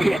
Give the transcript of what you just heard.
Bien.